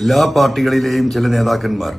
എല്ലാ പാർട്ടികളിലെയും ചില നേതാക്കന്മാർ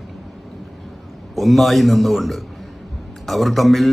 ഒന്നായി നിന്നുകൊണ്ട് അവർ തമ്മിൽ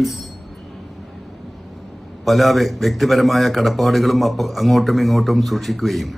പല വ്യക്തിപരമായ കടപ്പാടുകളും അങ്ങോട്ടും ഇങ്ങോട്ടും സൂക്ഷിക്കുകയും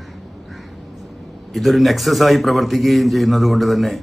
ഇതൊരു നെക്സസായി പ്രവർത്തിക്കുകയും ചെയ്യുന്നത് കൊണ്ട് തന്നെ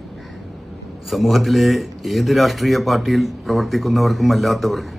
സമൂഹത്തിലെ ഏത് രാഷ്ട്രീയ പാർട്ടിയിൽ പ്രവർത്തിക്കുന്നവർക്കും അല്ലാത്തവർക്കും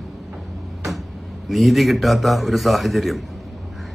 നീതി കിട്ടാത്ത ഒരു സാഹചര്യം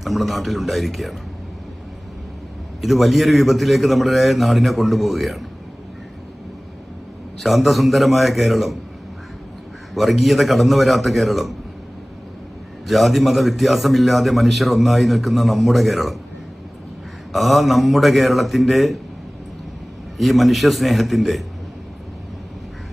നമ്മുടെ നാട്ടിലുണ്ടായിരിക്കുകയാണ്. ഇത് വലിയൊരു വിപത്തിലേക്ക് നമ്മുടെ നാടിനെ കൊണ്ടുപോവുകയാണ്. ശാന്തസുന്ദരമായ കേരളം വർഗീയത കടന്നു വരാത്ത കേരളം ജാതി മത വ്യത്യാസമില്ലാതെ മനുഷ്യർ ഒന്നായി നിൽക്കുന്ന നമ്മുടെ കേരളം. ആ നമ്മുടെ കേരളത്തിന്റെ ഈ മനുഷ്യസ്നേഹത്തിന്റെ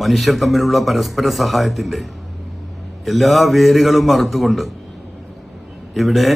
മനുഷ്യർ തമ്മിലുള്ള പരസ്പര സഹായത്തിന്റെ എല്ലാ വേരുകളും മറുത്തുകൊണ്ട് ഇവിടെ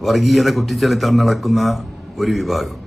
വർഗീയത കുറ്റിച്ചെലുത്താൻ നടക്കുന്ന ഒരു വിഭാഗം.